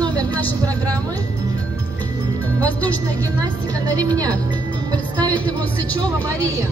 номер нашей программы «Воздушная гимнастика на ремнях». Представит его Сычева Мария.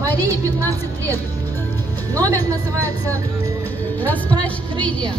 Марии 15 лет. Номер называется «Расправь крылья».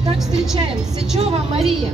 Итак, встречаем Сычева Мария.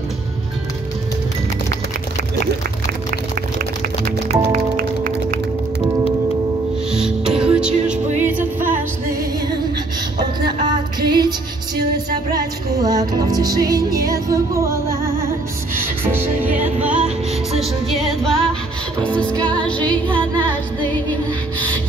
Ты хочешь быть отважным, окна открыть, силы собрать в кулак, но в тишине твой голос. Слышал едва, слышал едва, просто скажи однажды.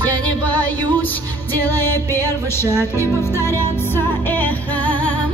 Я не боюсь, делая первый шаг, не повторяться эхом.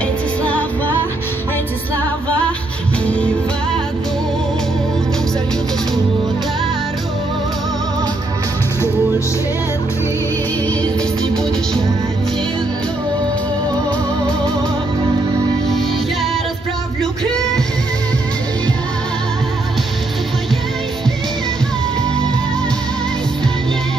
Эти слова, эти слова,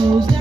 goes down.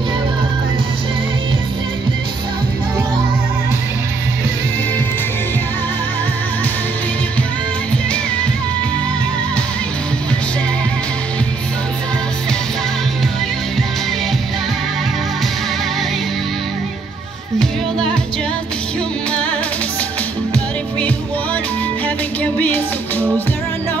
Heaven can be so close. There are no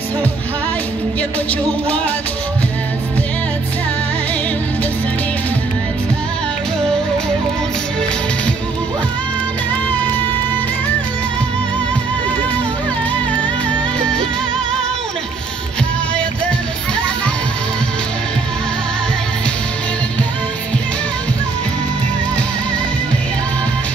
so high, what you want.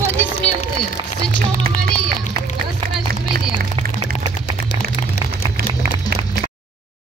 Аплодисменты. Сычева Мария, расправь крылья.